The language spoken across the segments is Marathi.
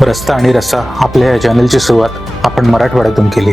रस्ता आणि रस्सा आपल्या या चॅनलची सुरुवात आपण मराठवाड्यातून केली.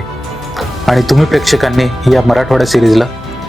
आणि तुम्ही प्रेक्षकांनी या मराठवाडा सिरीजला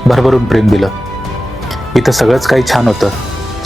भरभरून प्रेम दिलं. इथं सगळंच काही छान होतं.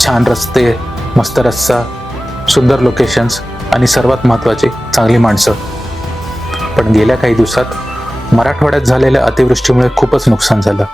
छान रस्ते मस्त रस्सा सुंदर लोकेशन्स आणि सर्वात महत्त्वाचे चांगली माणसं. पण गेल्या काही दिवसात मराठवाड्यात झालेल्या अतिवृष्टीमुळे खूपच नुकसान झालं.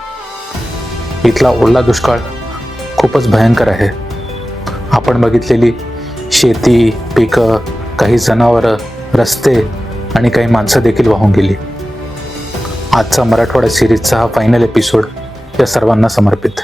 इथला ओला दुष्काळ खूपच भयंकर आहे. आपण बघितलेली शेती पिकं काही जनावरं रस्ते आणि काही माणसं देखील वाहून गेली. आजचा मराठवाडा सिरीजचा हा फायनल एपिसोड या सर्वांना समर्पित.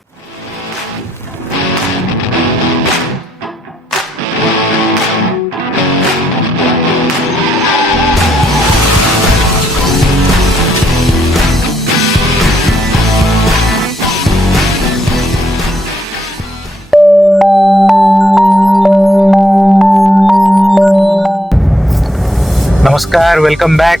नमस्कार वेलकम बॅक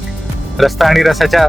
रस्ता आणि रसाच्या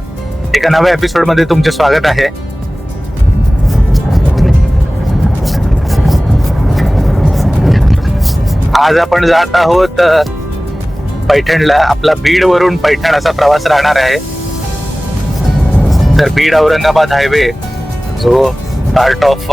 एका नव्या एपिसोडमध्ये तुमचे स्वागत आहे. आज आपण जात आहोत पैठणला. आपला बीड वरून पैठण असा प्रवास राहणार आहे. तर बीड औरंगाबाद हायवे जो part of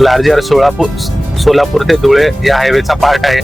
larger Solapur Solapur ते धुळे या हायवेचा पार्ट आहे.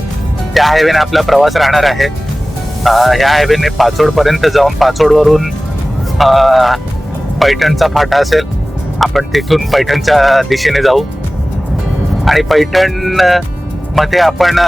त्या हायवेने आपला प्रवास राहणार आहे. ह्या हायवेने पाचोड पर्यंत जाऊन पाचोड वरून पैठणचा फाटा असेल आपण तिथून पैठणच्या दिशेने जाऊ. आणि पैठणमध्ये आपण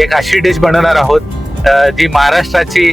एक अशी डिश बनवणार आहोत जी महाराष्ट्राची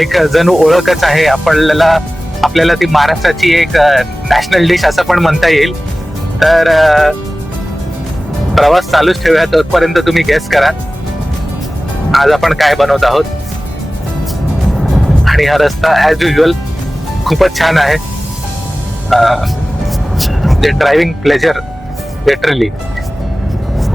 एक जणू ओळखच आहे. आपल्याला आपल्याला ती महाराष्ट्राची एक नॅशनल डिश असं पण म्हणता येईल. तर प्रवास चालूच ठेवूया. तोपर्यंत तुम्ही गेस करा. आज आपण काय बनवत आहोत? आणि हा रस्ता ॲज युजल खूपच छान आहे. ते ड्रायव्हिंग प्लेजर लिटरली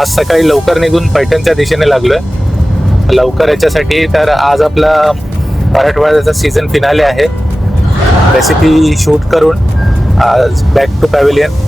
आज सकाळी लवकर निघून पैठणच्या दिशेने लागलोय. लवकर याच्यासाठी तर आज आपला मराठवाड्याचा सीझन फिनाले आहे. रेसिपी शूट करून आज बॅक टू पॅव्हिलियन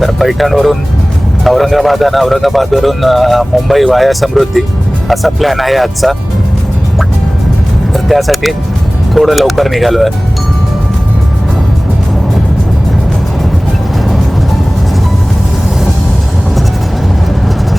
तर पैठणवरून औरंगाबाद आणि औरंगाबादवरून मुंबई वाया समृद्धी असा प्लॅन आहे आजचा. तर त्यासाठी थोडं लवकर निघालो आहे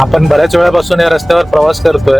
आपण बऱ्याच वेळापासून या रस्त्यावर प्रवास करतोय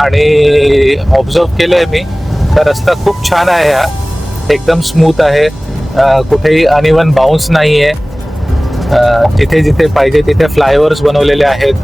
आणि ऑब्झर्व केलंय मी तर रस्ता खूप छान आहे हा. एकदम स्मूथ आहे. कुठेही अनइवन बाउन्स नाही आहे जिथे जिथे पाहिजे तिथे फ्लायओव्हर्स बनवलेले आहेत.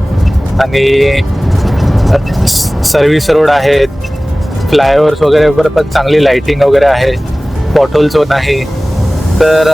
आणि सर्व्हिस रोड आहेत. फ्लायओव्हर्स वगैरे वर पण चांगली लाइटिंग वगैरे आहे. पॉटोल्स नाही. तर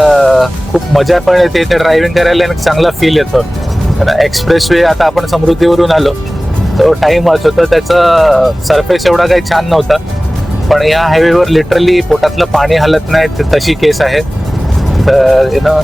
खूप मजा पण येते इथे ड्रायव्हिंग करायला आणि चांगला फील येतो. एक्सप्रेस वे आता आपण समृद्धीवरून आलो. तो टाइम वाचवतो. त्याचा सरफेस एवढा काही छान नव्हता. पण या हायवेवर लिटरली पोटातलं पाणी हलत नाही. तशी केस आहे. तर you know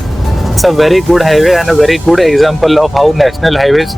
it's a very good highway and a very good example of how national highways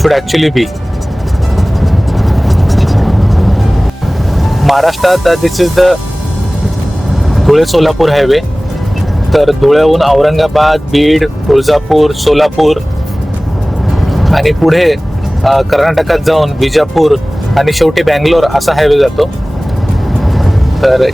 should actually be महाराष्ट्रात this is the Dhule Solapur highway तर धुळ्याहून औरंगाबाद बीड तुळजापूर सोलापूर आणि पुढे कर्नाटकात जाऊन विजापूर आणि शेवटी बँगलोर असा हायवे जातो. तर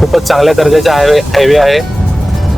खूपच चांगल्या दर्जाचा हायवे हायवे आहे.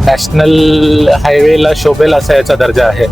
नॅशनल हायवेला शोभेल असा याचा दर्जा आहे.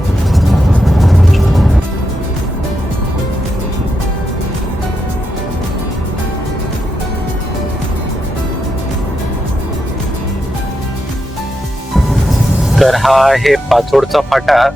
तर हा आहे पाचोडचा फाटा.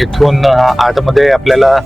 इथून आतमध्ये आपल्याला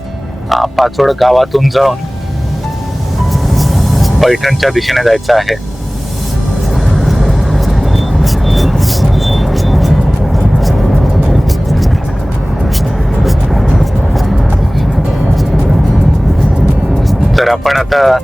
पाचोड गावातून जाऊन पैठणच्या दिशेने जायचं आहे. आपण आता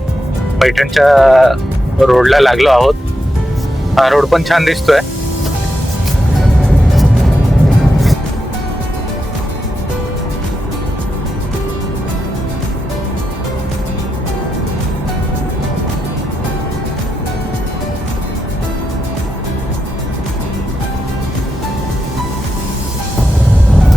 पैठणच्या रोडला लागलो आहोत. हा रोड पण छान दिसतोय.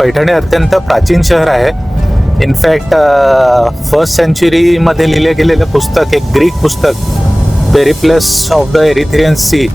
पैठण हे अत्यंत प्राचीन शहर आहे. इनफॅक्ट फर्स्ट सेंचुरीमध्ये लिहिलं गेलेलं पुस्तक एक ग्रीक पुस्तक Periplus of the Erythraean Sea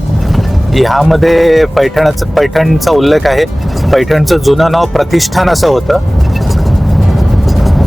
ह्यामध्ये पैठणाचं पैठणचा उल्लेख आहे. पैठणचं जुनं नाव प्रतिष्ठान असं होतं.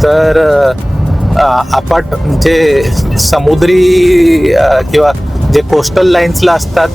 तर अपाट जे समुद्री किंवा जे कोस्टल लाईन्सला असतात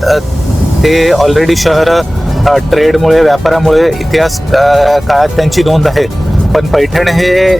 ते ऑलरेडी शहरं ट्रेडमुळे व्यापारामुळे इतिहास काळात त्यांची नोंद आहे. पण पैठण हे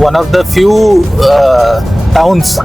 one of the few towns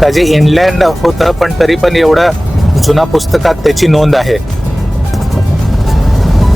का जे इनलँड होतं पण तरी पण एवढं जुना पुस्तकात त्याची नोंद आहे.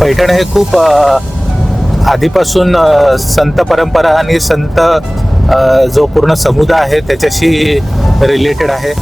पैठण हे खूप आधीपासून संत परंपरा आणि संत जो पूर्ण समुदाय आहे त्याच्याशी रिलेटेड आहे.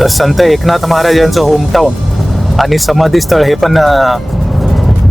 तर संत एकनाथ महाराज यांचं होमटाऊन आणि समाधीस्थळ हे पण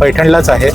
पैठणलाच आहे.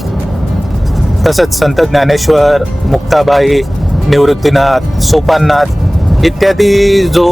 तसंच संत ज्ञानेश्वर मुक्ताबाई निवृत्तीनाथ सोपाननाथ इत्यादी जो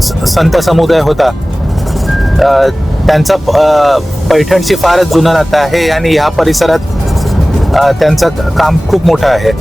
संत समुदाय होता त्यांचा पैठणशी फारच जुनं नातं आहे आणि ह्या परिसरात त्यांचं काम खूप मोठं आहे.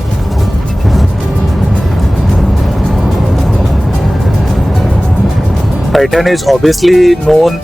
Paithan is obviously known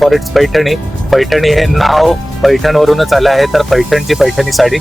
for its Paithani. Paithani हे नाव पैठणवरूनच आलं आहे तर पैठणची पैठणी साडी.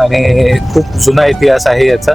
आणि खूप जुना इतिहास आहे याचा.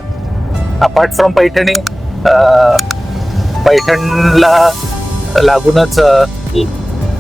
अपार्ट फ्रॉम पैठणी पैठणला लागूनच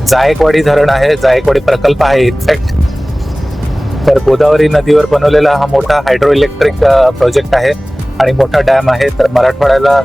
जायकवाडी धरण आहे जायकवाडी प्रकल्प आहे. इनफॅक्ट तर गोदावरी नदीवर बनवलेला हा मोठा हायड्रो इलेक्ट्रिक प्रोजेक्ट आहे आणि मोठा डॅम आहे. तर मराठवाड्याला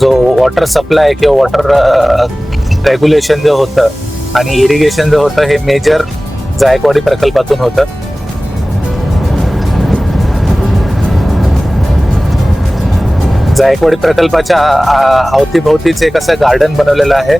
जो वॉटर सप्लाय किंवा वॉटर रेग्युलेशन जे होतं आणि इरिगेशन जे होतं हे मेजर जायकवाडी प्रकल्पातून होतं. जायकवाडी प्रकल्पाच्या आ- अवतीभोवतीच एक असं गार्डन बनवलेलं आहे.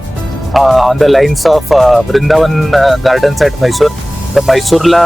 On the lines of Vrindavan gardens at Mysore तर म्हैसूरला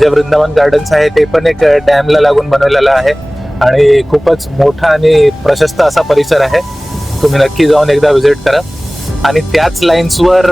जे वृंदावन गार्डन्स आहे ते पण एक डॅमला लागून बनवलेलं आहे. आणि खूपच मोठा आणि प्रशस्त असा परिसर आहे. तुम्ही नक्की जाऊन एकदा व्हिजिट करा. आणि त्याच लाईन्सवर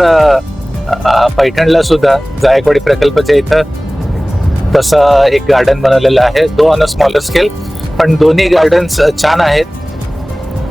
पैठणला सुद्धा जायकवाडी प्रकल्पाच्या इथं तसं एक गार्डन बनवलेलं आहे. Though on a smaller scale पण दोन्ही गार्डन्स छान आहेत.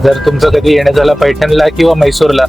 जर तुमचं कधी येणं झालं पैठणला किंवा म्हैसूरला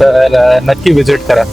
तर नक्की व्हिजिट करा.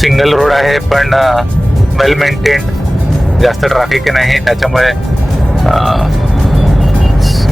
सिंगल रोड आहे पण वेल मेंटेन जास्त ट्रॅफिक नाही त्याच्यामुळे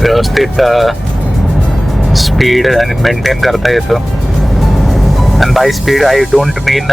व्यवस्थित स्पीड आणि मेंटेन करता येतो. आणि by speed I don't mean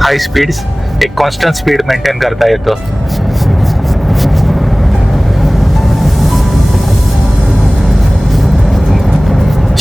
high speeds एक कॉन्स्टंट स्पीड मेंटेन करता येतो.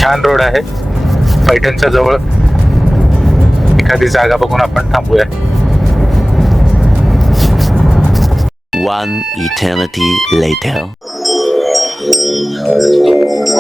छान रोड आहे. पैठणच्या जवळ एखादी जागा बघून आपण थांबूया. One eternity later.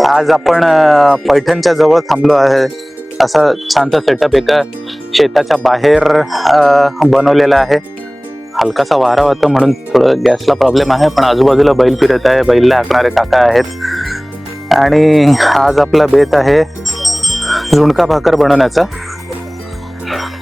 आज आपण पैठणच्या जवळ थांबलो आहे. असा छानसा सेटअप एका शेताच्या बाहेर बनवलेला आहे. हलकासा वारा होता म्हणून थोडं गॅसला प्रॉब्लेम आहे पण आजूबाजूला बैल फिरत आहे बैलला हाकणारे काका आहेत. आणि आज आपला बेत आहे झुणका भाकर बनवण्याचा.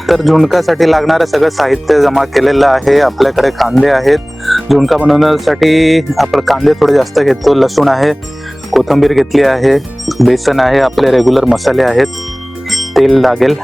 तर झुणकासाठी लागणारं सगळं साहित्य जमा केलेलं आहे आपल्याकडे कांदे आहेत. झुणका बनवण्यासाठी आपण कांदे थोडे जास्त घेतो लसूण आहे कोथिंबीर घेतली आहे बेसन आहे आपले रेग्युलर मसाले आहेत. तेल लागेल.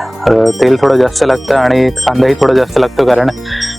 तेल थोडं जास्त लागतं आणि कांदाही थोडं जास्त लागतो कारण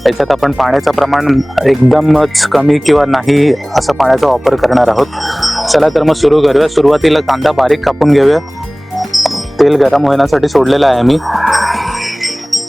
याच्यात आपण पाण्याचं प्रमाण एकदमच कमी किंवा नाही असं पाण्याचा वापर करणार आहोत. चला तर मग सुरू करूया. सुरुवातीला कांदा बारीक कापून घेऊया. तेल गरम होण्यासाठी सोडलेलं आहे मी.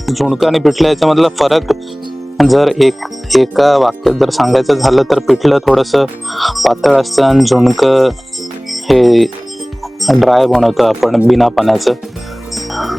झुणका आणि पिठलं याच्यामधला फरक जर एक एका वाक्यात जर सांगायचं झालं तर पिठलं थोडंसं पातळ असतं आणि झुणकं हे ड्राय बनवतो आपण बिना पाण्याचं.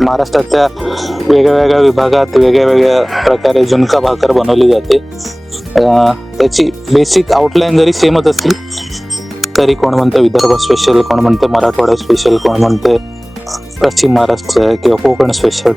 महाराष्ट्रातल्या वेगळ्या वेगळ्या विभागात वेगळ्या वेगळ्या प्रकारे झुणका भाकर बनवली जाते. त्याची बेसिक आउटलाईन जरी सेमच असली तरी कोण म्हणतं विदर्भ स्पेशल कोण म्हणतं मराठवाडा स्पेशल कोण म्हणतं पश्चिम महाराष्ट्र किंवा कोकण स्पेशल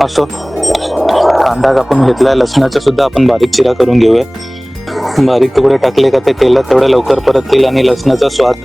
असो कांदा कापून घेतलाय लसणाचा सुद्धा आपण बारीक चिरा करून घेऊया. बारीक तुकडे टाकले का ते तेलात तेवढ्या लवकर परततील आणि लसणाचा स्वाद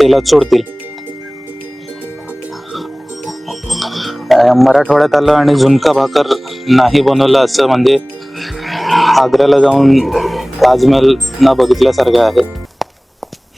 तेलात सोडतील. मराठवाड्यात आलं आणि झुणका भाकर नाही बनवलं असं म्हणजे आग्र्याला जाऊन ताजमहल न बघितल्यासारखं आहे.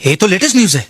ये तो लेटेस्ट न्यूज है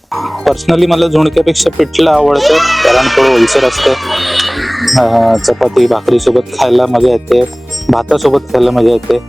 पर्सनली मला झुणक्यापेक्षा पिठलं आवडतं कारण थोडं ओलसर असतं. चपाती भाकरीसोबत खायला मजा येते भातासोबत खायला मजा येते.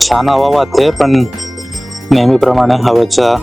छान हवा वाहते पण नेहमीप्रमाणे हवेचा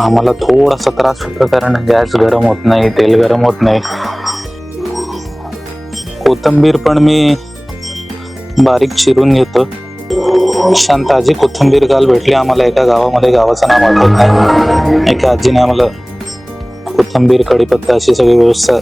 आम्हाला थोडासा त्रास होतो कारण गॅस गरम होत नाही तेल गरम होत नाही. कोथंबीर पण मी बारीक चिरून घेतो. छान ताजी कोथिंबीर काल भेटली आम्हाला एका गावामध्ये. गावाचं नाव आठवत नाही. एका आजीने आम्हाला कोथिंबीर कढीपत्ता अशी सगळी व्यवस्था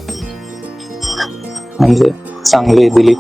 म्हणजे चांगली दिली.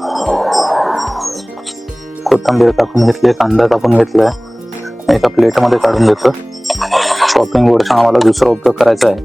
कोथिंबीर कापून घेतली कांदा कापून घेतलाय एका प्लेटमध्ये काढून घेतो शॉपिंग बोर्डचा आम्हाला दुसरा उपयोग करायचा आहे.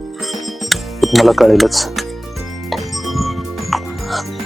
तुम्हाला कळेलच.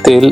तेल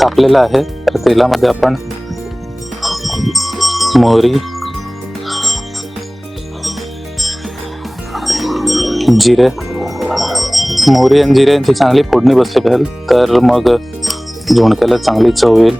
तापलेलं आहे. तर तेलामध्ये आपण मोहरी जिरे मोहरी आणि जिरे यांची चांगली फोडणी बसली पाहिजे. तर मग झुणक्याला चांगली चव येईल.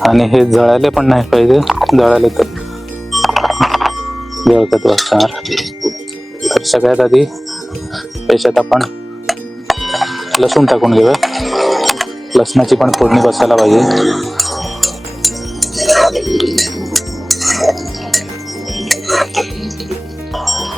आणि हे जळायला पण नाही पाहिजे. जळाले तर जळकत वाचणार. तर सगळ्यात आधी याच्यात आपण लसूण टाकून घेऊया. लसणाची पण फोडणी बसायला पाहिजे.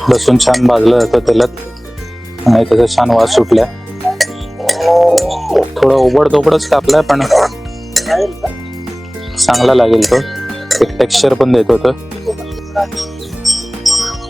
लसूण छान भाजलं जातं तेलात. आणि त्याचा छान वास सुटल्या. थोडं ओबड धोबडच कापलाय पण चांगला लागेल तो. एक टेक्स्चर पण देतो तो.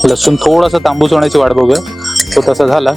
लसूण थोडासा तांबूस होण्याची वाट बघूया. तो तसा झाला.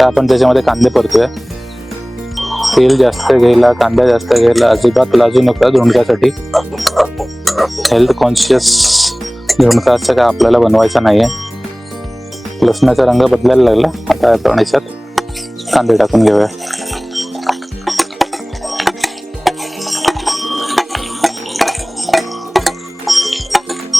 तर आपण त्याच्यामध्ये कांदे परतूया. तेल जास्त घ्यायला कांदा जास्त घ्यायला अजिबात लाजू नका झुणक्यासाठी हेल्थ कॉन्शियस झुणका असं काय आपल्याला बनवायचा नाहीये. लसणाचा रंग बदलायला लागला. आता आपण याच्यात कांदे टाकून घेऊया.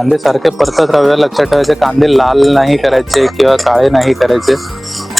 कांदे सारखे परतत राहूया लक्षात ठेवायचे कांदे लाल नाही करायचे किंवा काळे नाही करायचे.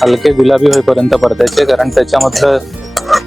हलके गुलाबी होईपर्यंत परतायचे कारण त्याच्यामधलं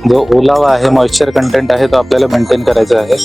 जो ओलावा आहे मॉइश्चर कंटेंट आहे तो आपल्याला मेंटेन करायचा आहे.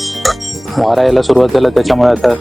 वारा यायला सुरुवात झाला त्याच्यामुळे आता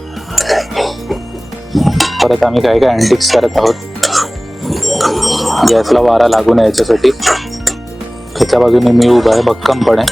परत आम्ही काय काय अँटिक्स करत आहोत. गॅसला वारा लागू नये याच्यासाठी. एका बाजूने मी उभा आहे भक्कमपणे.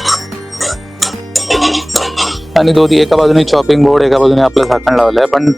आणि दोन्ही एका बाजूने चॉपिंग बोर्ड एका बाजूने आपलं झाकण लावलंय. पण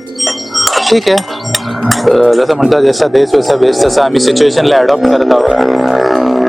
ठीक आहे. जसं म्हणतात जसा देश वैसा बेस तसं आम्ही सिच्युएशनला अडॉप्ट करत आहोत.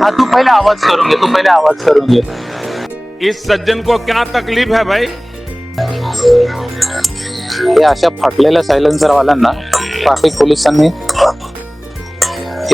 हा तू पहिले आवाज करून घे तू पहिले आवाज करून घे. इस सज्जन को क्या तकलीफ है भाई? हे अशा फाटलेल्या सायलेन्सर वाल्यांना ट्रॅफिक पोलिसांनी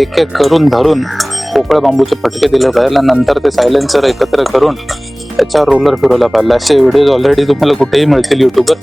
एक एक करून धरून पोकळ बांबूचे फटके दिले पाहिजे. नंतर ते सायलेन्सर एकत्र करून त्याच्यावर रोलर फिरवला पाहिजे असे व्हिडिओ ऑलरेडी तुम्हाला कुठेही मिळतील युट्यूबवर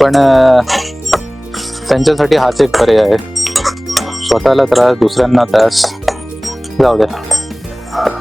पण त्यांच्यासाठी हाच एक पर्याय आहे. स्वतःला त्रास दुसऱ्यांना त्रास. जाऊ द्या.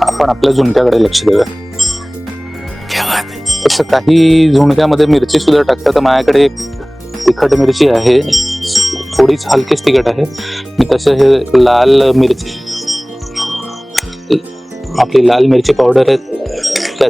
आपण आपल्या झुणक्याकडे लक्ष देऊया. क्या बात तसं काही झुणक्यामध्ये मिरची सुद्धा टाकतात. तर माझ्याकडे एक तिखट मिरची आहे. थोडीच हलकीच तिखट आहे. मी तसं हे लाल मिरची आपली लाल मिरची पावडर आहे.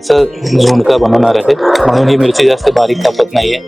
त्याचा झुणका बनवणार आहे. म्हणून ही मिरची जास्त बारीक कापत नाहीये.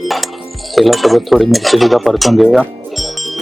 तेलासोबत थोडी मिरची सुद्धा परतून घेऊया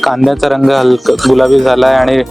कांद्याचा रंग हलका गुलाबी झाला आहे आणि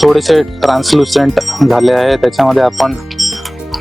थोडेसे ट्रान्सलुसेंट झाले आहे. त्याच्यामध्ये आपण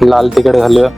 लाल तिखट घालूया.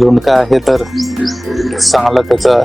झुणका आहे तर चांगला त्याचा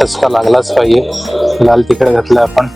ठसका लागलाच पाहिजे. लाल तिखट घातलं आपण.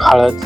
हळद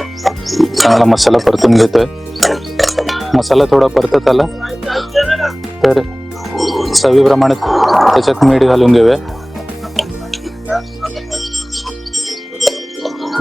चांगला मसाला परतून घेतोय. मसाला थोडा परतत आला. तर चवीप्रमाणे त्याच्यात मीठ घालून घेऊया.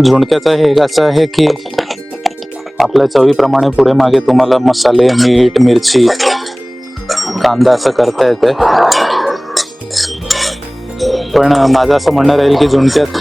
झुणक्याचा हे एक असं आहे की आपल्या चवीप्रमाणे पुढे मागे तुम्हाला मसाले मीठ मिरची कांदा असं करता येते पण माझं असं म्हणणं राहील की झुणक्यात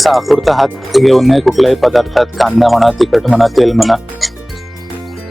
साखूरचा हात घेऊन नये कुठल्याही पदार्थात कांदा म्हणा तिखट म्हणा तेल म्हणा.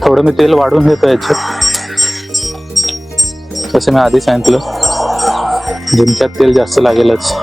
थोडं मी तेल वाढून घेतो याच्यात. तसं मी आधी सांगितलं. झुणक्यात तेल जास्त लागेलच.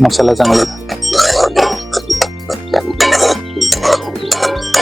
मसाला चांगला.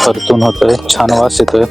परतून होतोय छान वास येतोय.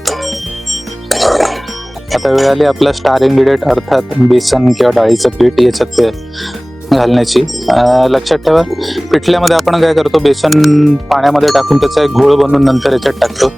आता वेळ आली आपला स्टार इन्ग्रेडियंट अर्थात बेसन किंवा डाळीचं पीठ याच्यात ते घालण्याची. लक्षात ठेवा पिठल्यामध्ये आपण काय करतो बेसन पाण्यामध्ये टाकून त्याचा एक घोळ बनवून नंतर याच्यात टाकतो.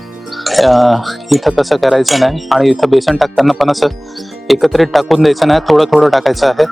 इथं तसं करायचं नाही आणि इथं बेसन टाकताना पण असं एकत्रित टाकून द्यायचं नाही थोडं थोडं टाकायचं आहे.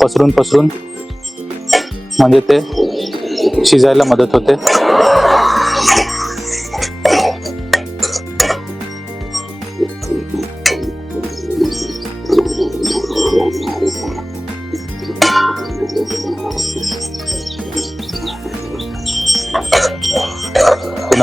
पसरून पसरून. म्हणजे ते शिजायला मदत होते.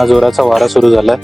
पुन्हा जोराचा वारा सुरू झालाय.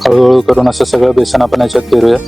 हळूहळू करून असं सगळं बेसन आपण याच्यात फिरूया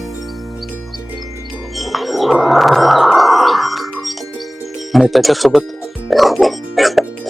आणि त्याच्यासोबत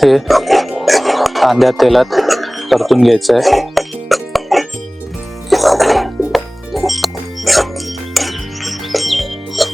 हे कांद्या तेलात परतून घ्यायचं आहे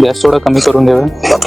गॅस थोडा कमी करून घ्यावा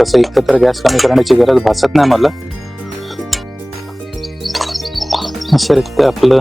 तसं इतकं तर गॅस कमी करण्याची गरज भासत नाही मला. अशा रीत्या आपलं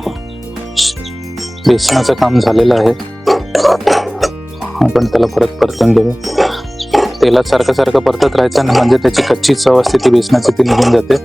बेसनाचं काम झालेलं आहे. आपण त्याला परत परतून घेऊ तेलात सारखं सारखं परतत राहायचं ना म्हणजे त्याची कच्ची चव असते ती बेसनाची ती निघून जाते.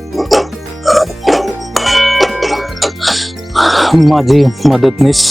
माझी मदतनीस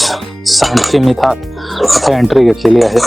सांडची मी था एंट्री घेतलेली आहे.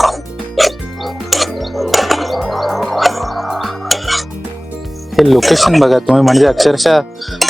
हे लोकेशन बघा तुम्ही. म्हणजे अक्षरशः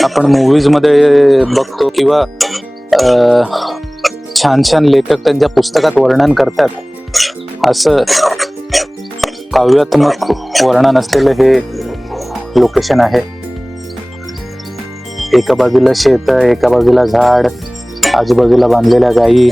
आपण movies मध्ये बघतो किंवा छान छान लेखक त्यांच्या पुस्तकात वर्णन करतात. असं काव्यात्मक वर्णन असलेलं हे लोकेशन आहे. एका बाजूला शेत एका बाजूला झाड आजूबाजूला बांधलेल्या गायी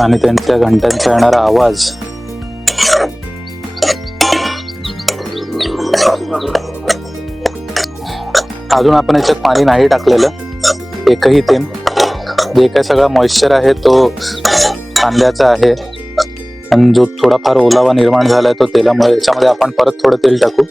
आणि त्यांच्या घंटांचा येणारा आवाज. अजून आपण याच्यात पाणी नाही टाकलेलं. एकही थेंब. जे काय सगळा मॉइश्चर आहे तो कांद्याचा आहे. आणि जो थोडाफार ओलावा निर्माण झालाय तो तेलामुळे याच्यामध्ये आपण परत थोडं तेल टाकू.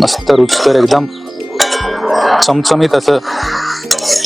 मस्त रुचकर एकदम चमचमीत असं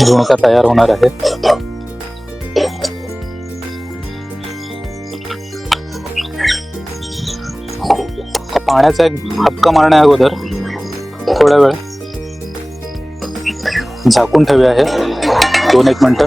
झुणका तयार होणार आहे. पाण्याचा एक हपका मारण्या अगोदर थोडा वेळ. झाकून ठेवूया आहे. दोन एक मिनटं.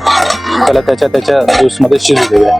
त्याला त्याच्या त्याच्या ज्यूसमध्ये शिजू देऊया.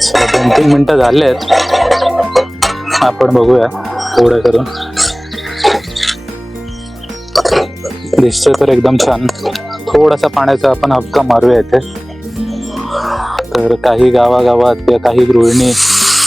चला दोन तीन मिनटं झाले आहेत. आपण बघूया एवढं करून. दिसतोय तर एकदम छान. थोडासा पाण्याचा आपण हक्का मारूया इथे. तर काही गावागावात किंवा काही गृहिणी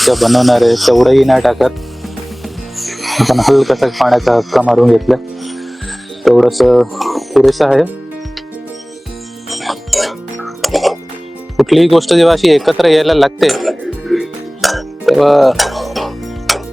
त्या बनवणारे तेवढंही नाही टाकत. आपण हलकासा पाण्याचा हक्का मारून घेतला. तेवढस पुरेसं आहे. कुठलीही गोष्ट जेव्हा अशी एकत्र यायला लागते तेव्हा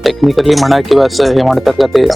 टेक्निकली म्हणा किंवा असं हे म्हणतात का ते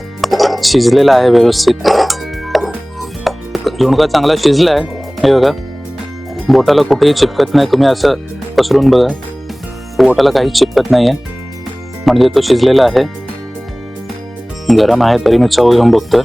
शिजलेलं आहे व्यवस्थित. झुणका चांगला शिजलाय हे बघा. बोटाला कुठेही चिपकत नाही तुम्ही असं पसरून बघा. बोटाला काही चिपकत नाहीये. म्हणजे तो शिजलेला आहे. गरम आहे तरी मी चव घेऊन बघतोय.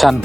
छान.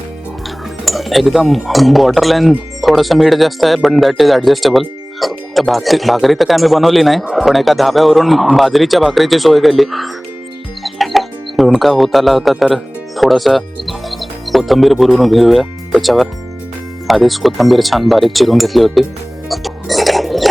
एकदम बॉर्डर लाईन थोडस मीठ जास्त आहे पण दॅट इज ऍडजस्टेबल तर भाकरी भाकरी तर काय मी बनवली नाही पण एका धाब्यावरून बाजरीच्या भाकरीची सोय केली. लुणका होत आला होता तर थोडस कोथंबीर भरून घेऊया त्याच्यावर. आधीच कोथंबीर छान बारीक चिरून घेतली होती.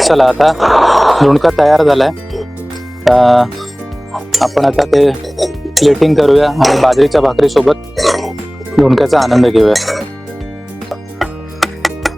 चला आता लुणका तयार झालाय. आपण आता ते प्लेटिंग करूया आणि बाजरीच्या भाकरीसोबत झुणक्याचा आनंद घेऊया.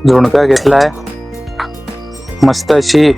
झुणका घेतलाय. मस्त अशी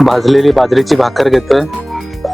भाजलेली बाजरीची भाकर घेतोय.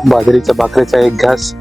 बाजरीचा भाकरीचा एक घास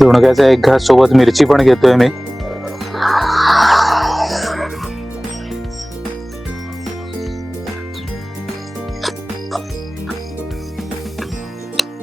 झुणक्याचा एक घास सोबत मिरची पण घेतोय मी.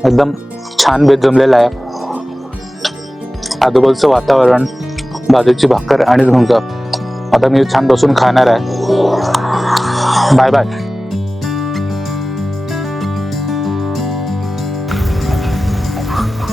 एकदम छान बेत जमलेला आहे. आजूबाजूचं वातावरण बाजूची भाकर आणि झुणका. आता मी छान बसून खाणार आहे. बाय बाय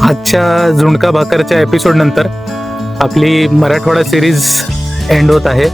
आजच्या झुणका भाकरच्या एपिसोड नंतर आपली मराठवाडा सिरीज एंड होत आहे.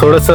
थोडस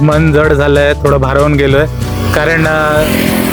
मन जड झालं आहे थोडं भारावून गेलोय. कारण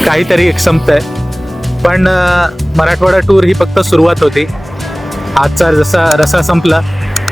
काहीतरी एक संपत आहे पण मराठवाडा टूर ही फक्त सुरुवात होती. आजचा जसा रसा संपला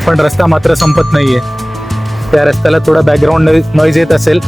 पण रस्ता मात्र संपत नाही आहे त्या रस्त्याला थोडा बॅकग्राऊंड नॉईज येत असेल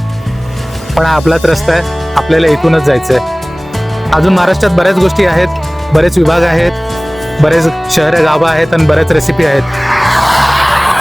पण हा आपलाच रस्ता आहे आपल्याला इथूनच जायचं आहे अजून महाराष्ट्रात बऱ्याच गोष्टी आहेत बरेच विभाग आहेत बरेच शहरं गावं आहेत आणि बऱ्याच रेसिपी आहेत.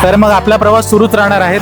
तर मग आपला प्रवास सुरूच राहणार आहेत.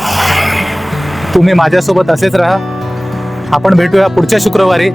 तुम्ही माझ्यासोबत असेच राहा. आपण भेटूया पुढच्या शुक्रवारी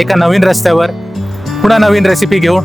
एका नवीन रस्त्यावर पुन्हा नवीन रेसिपी घेऊन.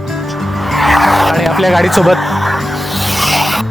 आपल्या गाडीसोबत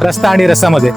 रस्ता आणि रस्त्यामध्ये.